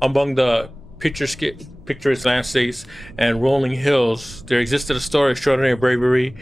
among the picturesque, picturesque landscapes and rolling hills, there existed a story of extraordinary bravery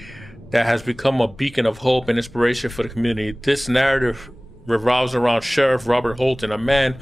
that has become a beacon of hope and inspiration for the community. This narrative revolves around Sheriff Robert Holton, a man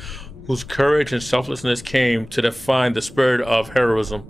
whose courage and selflessness came to define the spirit of heroism.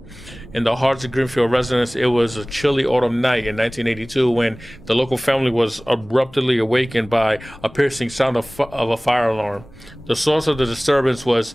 In the hearts of Greenfield residents, it was a chilly autumn night in 1982 when the local family was abruptly awakened by a piercing sound of, of a fire alarm. The source of the disturbance was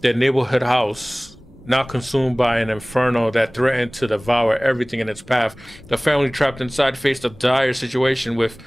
their neighborhood house, now consumed by an inferno that threatened to devour everything in its path. The family trapped inside faced a dire situation with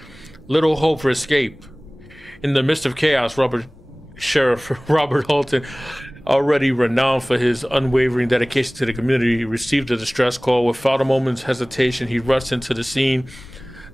little hope for escape. In the midst of chaos, Robert Sheriff Robert Holton, already renowned for his unwavering dedication to the community, received a distress call. Without a moment's hesitation, he rushed into the scene,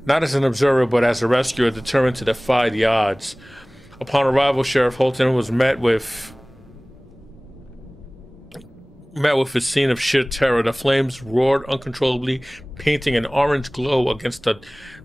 not as an observer, but as a rescuer, determined to defy the odds. Upon arrival, Sheriff Holton was met with met with a scene of sheer terror. The flames roared uncontrollably, painting an orange glow against the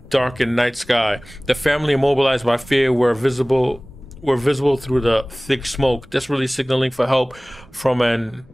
darkened night sky. The family, immobilized by fear, were visible were visible through the thick smoke, desperately signaling for help from an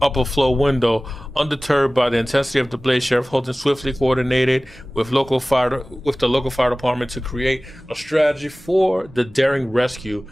upper floor window. Undeterred by the intensity of the blaze, Sheriff Holton swiftly coordinated with local fire with the local fire department to create a strategy for the daring rescue.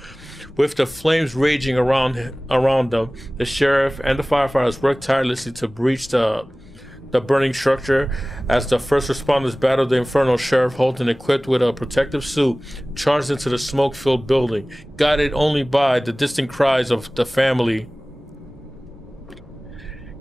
With the flames raging around around them, the sheriff and the firefighters worked tirelessly to breach the the burning structure. As the first responders battled the inferno, Sheriff Holton, equipped with a protective suit, charged into the smoke filled building. Guided only by the distant cries of the family,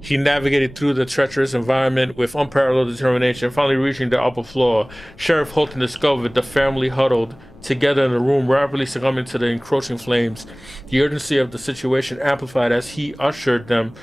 he navigated through the treacherous environment with unparalleled determination, finally reaching the upper floor. Sheriff Holton discovered the family huddled together in the room, rapidly succumbing to the encroaching flames. The urgency of the situation amplified as he ushered them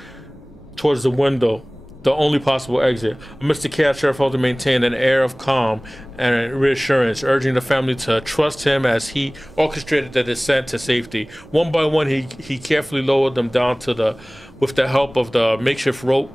towards the window the only possible exit. Mr. Chaos Sheriff Holton maintained an air of calm and reassurance, urging the family to trust him as he orchestrated the descent to safety. One by one, he, he carefully lowered them down to the, with the help of the makeshift rope,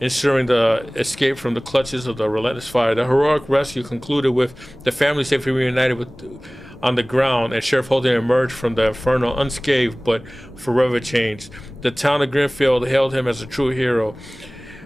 ensuring the escape from the clutches of the relentless fire. The heroic rescue concluded with the family safely reunited with on the ground, and Sheriff Holton emerged from the inferno unscathed but forever changed. The town of Greenfield hailed him as a true hero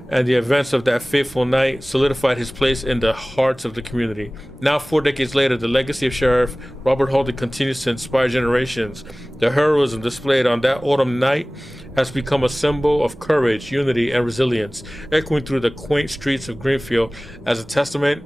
and the events of that fateful night solidified his place in the hearts of the community. Now, four decades later, the legacy of Sheriff Robert Holton continues to inspire generations. The heroism displayed on that autumn night has become a symbol of courage, unity, and resilience, echoing through the quaint streets of Greenfield as a testament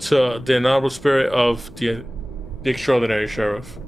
to the inaudible spirit of the, the extraordinary sheriff.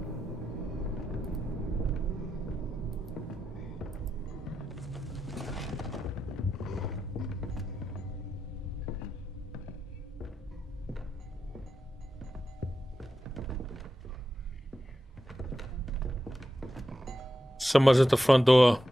Someone's at the front door.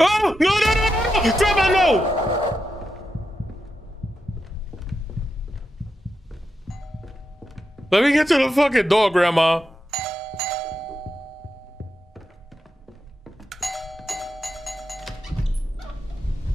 Oh! No, no, no, no! Grandma, no! Let me get to the fucking door, Grandma.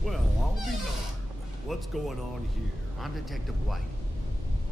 Well, I'll be darned. What's going on here? I'm Detective White.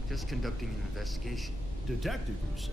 Just conducting an investigation. Detective, you say?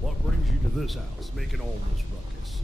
What brings you to this house, making all this ruckus?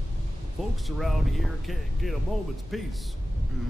Folks around here can't get a moment's peace.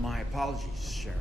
My apologies, Sheriff.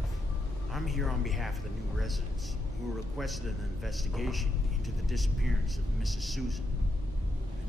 I'm here on behalf of the new residents who requested an investigation into the disappearance of Mrs. Susan,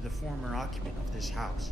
the former occupant of this house.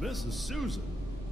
Mrs. Susan,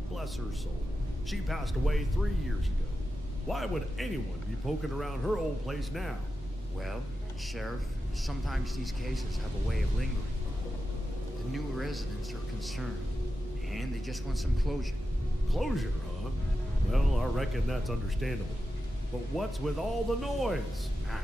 bless her soul, she passed away three years ago. Why would anyone be poking around her old place now? Well, Sheriff, sometimes these cases have a way of lingering. The new residents are concerned, and they just want some closure. Closure, huh? Well, I reckon that's understandable. But what's with all the noise? Ah,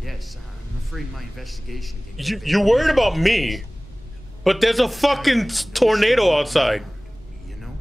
yes, I'm afraid my investigation can get You, a bit you worried about me, but there's a fucking tornado outside. You know?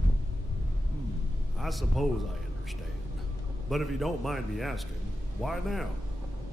I suppose I understand. But if you don't mind me asking, why now?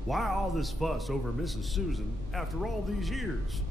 Why all this fuss over Mrs. Susan after all these years?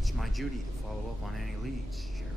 It's my duty to follow up on any leads, Sheriff.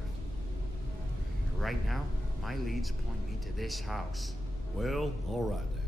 Right now, my leads point me to this house. Well, all right then.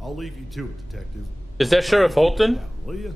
I'll leave you to it, Detective. Is that Sheriff Holton? Down, will you?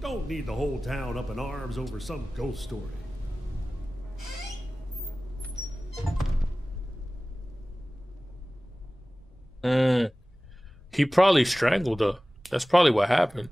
Don't need the whole town up in arms over some ghost story. Mm. He probably strangled her. That's probably what happened.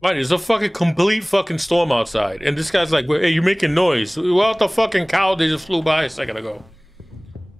Right, there's a fucking complete fucking storm outside, and this guy's like, "Hey, you're making noise." Well, the fucking cow they just flew by a second ago.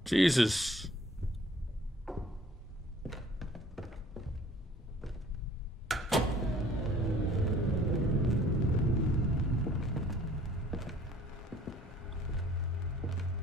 Jesus.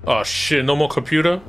Oh shit, no more computer?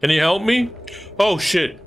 Can you help me? Oh shit.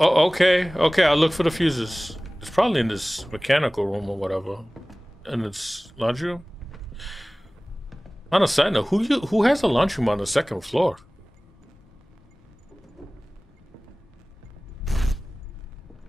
Oh, okay, okay, I'll look for the fuses. It's probably in this mechanical room or whatever. And it's lunchroom? On a side note, who you, who has a lunchroom on the second floor?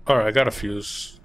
Alright, I got a fuse.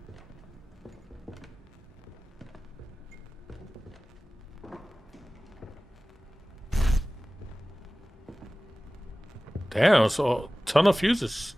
Damn, so a ton of fuses.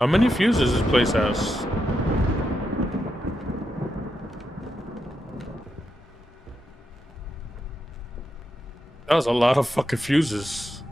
How many fuses this place has? That was a lot of fucking fuses.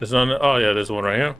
There's none. Oh yeah, there's one right here.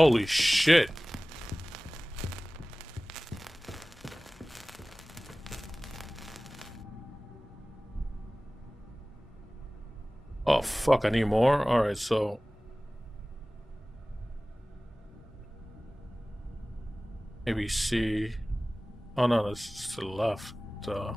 Holy shit. Oh fuck, I need more? Alright, so maybe C. Oh no, that's to the left. Uh,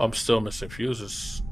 I'm still missing fuses.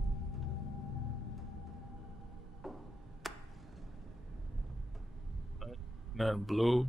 Then blue.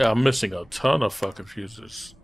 Yeah, I'm missing a ton of fucking fuses.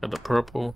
Got the purple.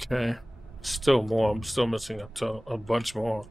Okay. Still more. I'm still missing a, a bunch more.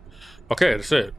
Okay, that's it.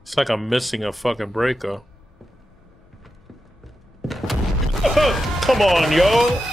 It's like I'm missing a fucking breaker. Come on, yo!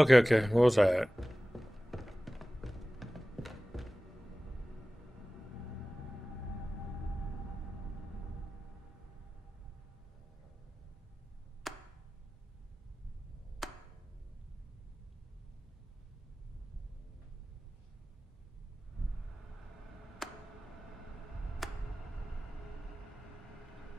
Okay, okay. What was that?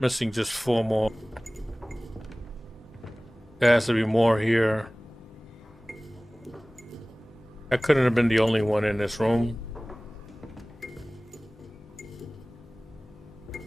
Missing just four more. There has to be more here. I couldn't have been the only one in this room.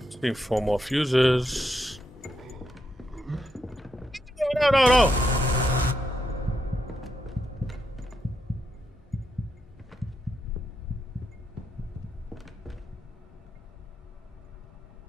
Just need four more fuses. No, no, no, no!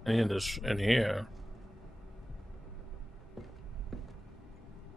in this in here.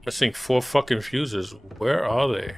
Missing four fucking fuses. Where are they?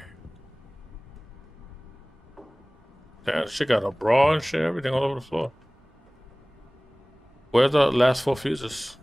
Damn, she got a bra and shit, everything all over the floor. Where the last four fuses?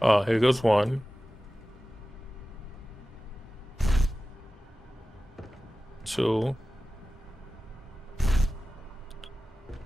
Oh, here goes one. Two.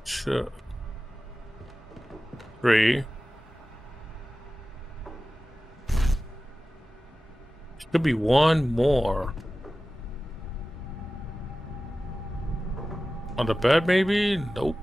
Sure. Three. Could be one more. On the bed, maybe? Nope.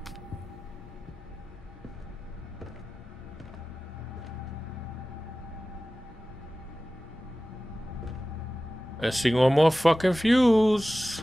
See one more fucking fuse.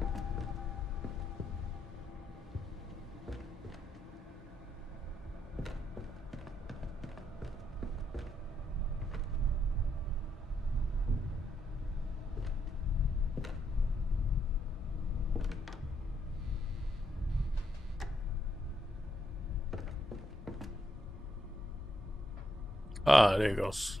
Ah, there it goes.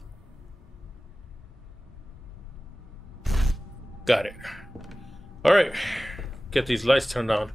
Got it. All right, get these lights turned on.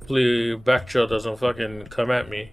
Hopefully, Backtrail doesn't fucking come at me.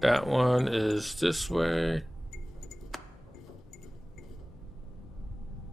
That one is this way.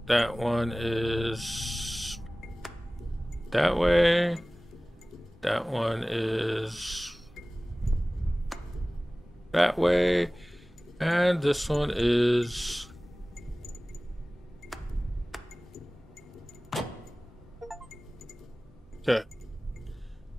That one is that way. That one is that way. And this one is Okay.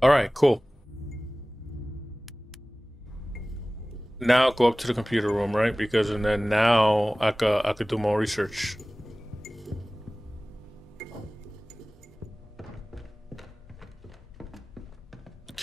All right, cool. Now go up to the computer room, right? Because and then now I could I could do more research.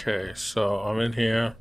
Okay, so I'm in here.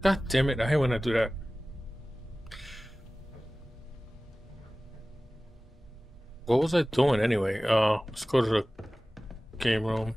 God damn it, I hate when I do that. What was I doing anyway? Uh, let's go to the game room.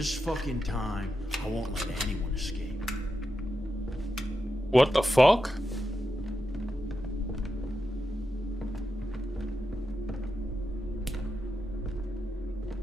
This fucking time, I won't let anyone escape. What the fuck?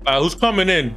Uh, who's coming in?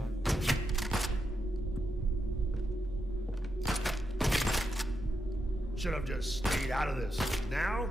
Should have just stayed out of this. Now,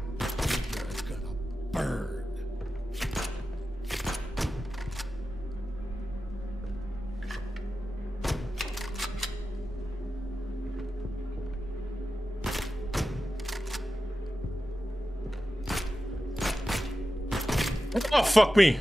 fuck me.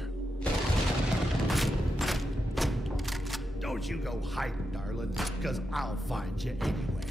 Don't you go hiding, darling, because I'll find you anyway.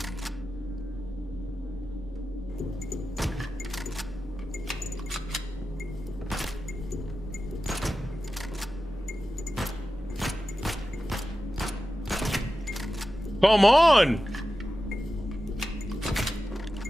Come on.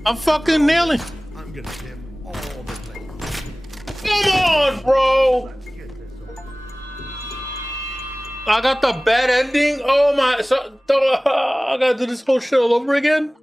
I'm fucking nailing. I'm gonna Come on, bro. I got the bad ending. Oh my! So, I gotta do this whole shit all over again.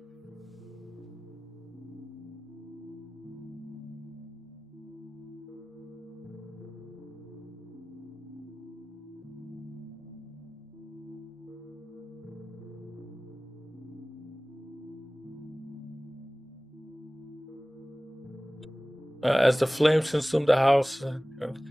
Uh, as the flames consumed the house, uh,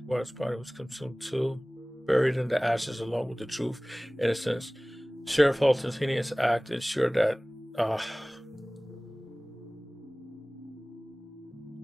White's body was consumed too, buried in the ashes along with the truth, innocence. Sheriff Holton's heinous act ensured that, uh,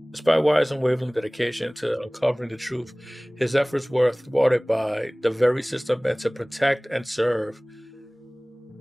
despite Wyatt's unwavering dedication to uncovering the truth, his efforts were thwarted by the very system meant to protect and serve.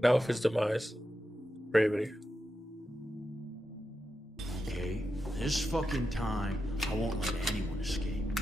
Now, with his demise, bravery. Okay? This fucking time, I won't let anyone escape.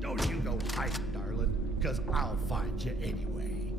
Don't you go hiding, darling, because I'll find you anyway.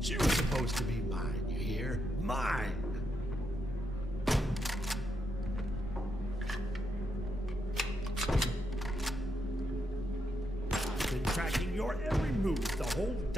She was supposed to be mine, you hear? Mine!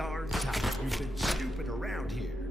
Darn time you've been snooping around here.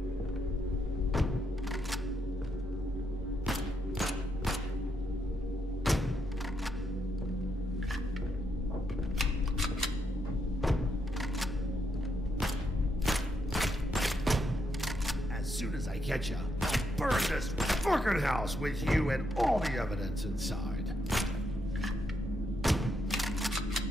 As soon as I catch you, I'll burn this fucking house with you and all the evidence inside.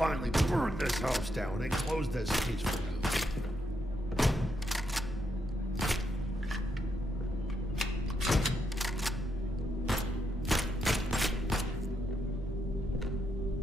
Finally burn this house down and close this case for now.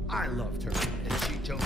I loved her, and she chose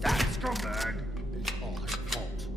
that scumbag. It's all her fault.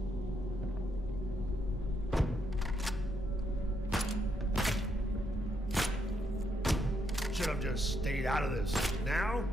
Should have just stayed out of this. Now,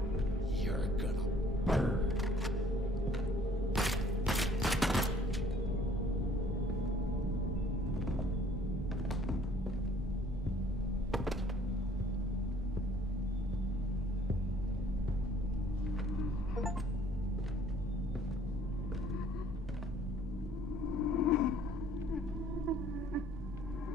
you're gonna burn.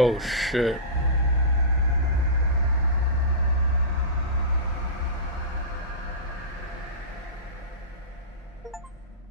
Oh shit.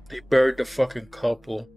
They buried the fucking couple.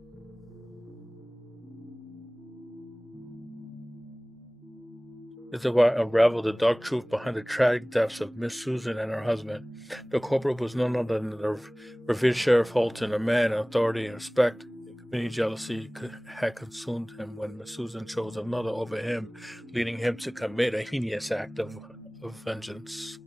This is why unravel the dark truth behind the tragic deaths of Miss Susan and her husband. The culprit was none other than the revered Sheriff Holton, a man of authority and respect. Community jealousy had consumed him when Miss Susan chose another over him, leading him to commit a heinous act of, of vengeance.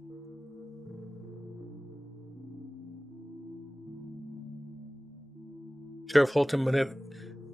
Sheriff Holton manip-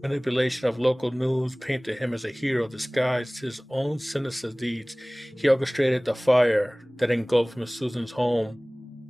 manipulation of local news painted him as a hero disguised his own sinister deeds. He orchestrated the fire that engulfed Miss Susan's home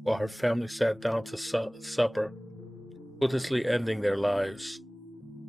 while her family sat down to su- supper, ruthlessly ending their lives.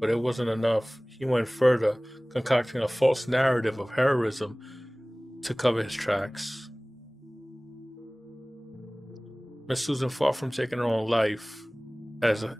But it wasn't enough. He went further, concocting a false narrative of heroism to cover his tracks. Miss Susan, far from taking her own life, as a,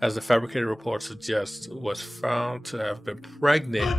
as the fabricated report suggests, was found to have been pregnant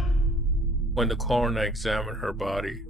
when the coroner examined her body.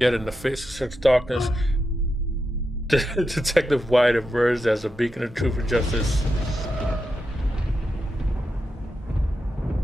Yet, in the face of such darkness, Detective White emerged as a beacon of truth and justice.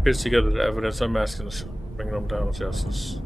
Piece together the evidence, unmasking bringing them down to justice.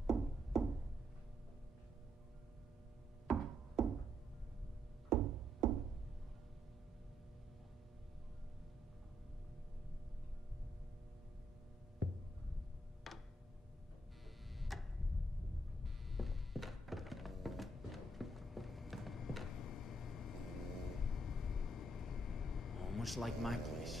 Almost like my place.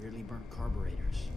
Weirdly burnt carburetors.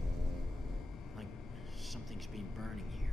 Like something's been burning here.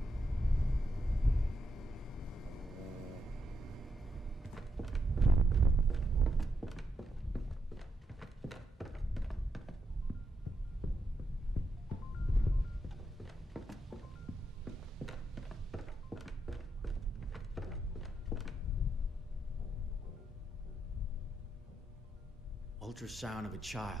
Ultrasound of a child.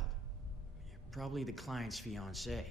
Probably the client's fiance.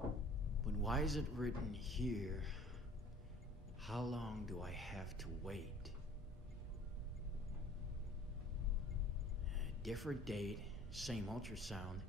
But why is it written here? How long do I have to wait? A different date, same ultrasound.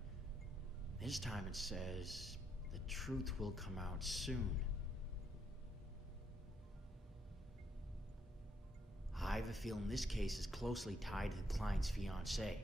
This time it says the truth will come out soon. I have a feeling this case is closely tied to the client's fiance.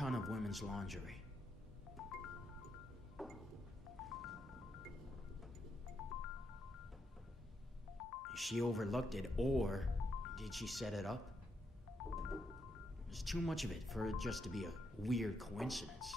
Ton of women's lingerie. She overlooked it, or did she set it up? There's too much of it for it just to be a weird coincidence.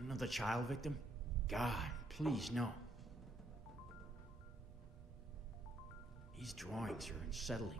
Another child victim? God, please, no. These drawings are unsettling.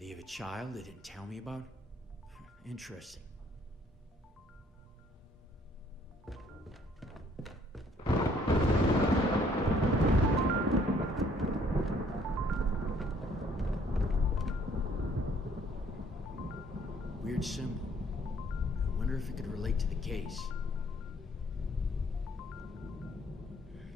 They have a child they didn't tell me about? Interesting.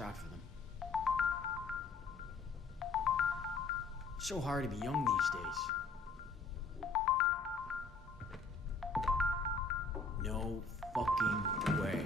Out for them. So hard to be young these days. No fucking way.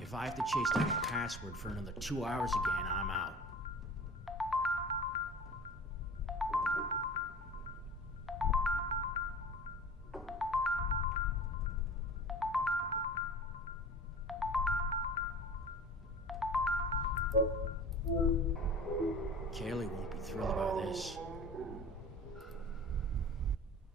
If I have to chase down a password for another two hours again,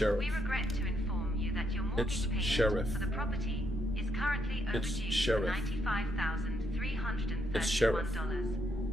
Sheriff. We regret to inform you that your mortgage It's payment Sheriff. for the property is currently It's overdue Sheriff. ninety-five thousand three hundred and It's Sheriff.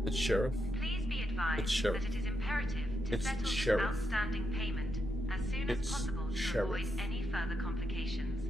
It's Sheriff. Please be advised It's Sheriff. that it is imperative to It's settle Sheriff. this outstanding payment as soon It's as possible to Sheriff. avoid any further complications.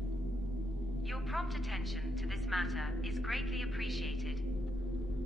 Your prompt attention to this matter is greatly appreciated.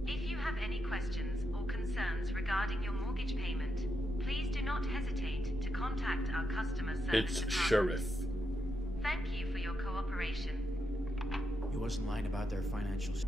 If you have any questions or concerns regarding your mortgage payment, please do not hesitate to contact our customer service It's department. Sheriff. Thank you for your cooperation. He wasn't lying about their financials.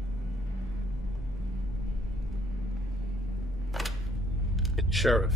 It's Sheriff.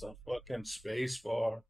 That's a fucking space bar.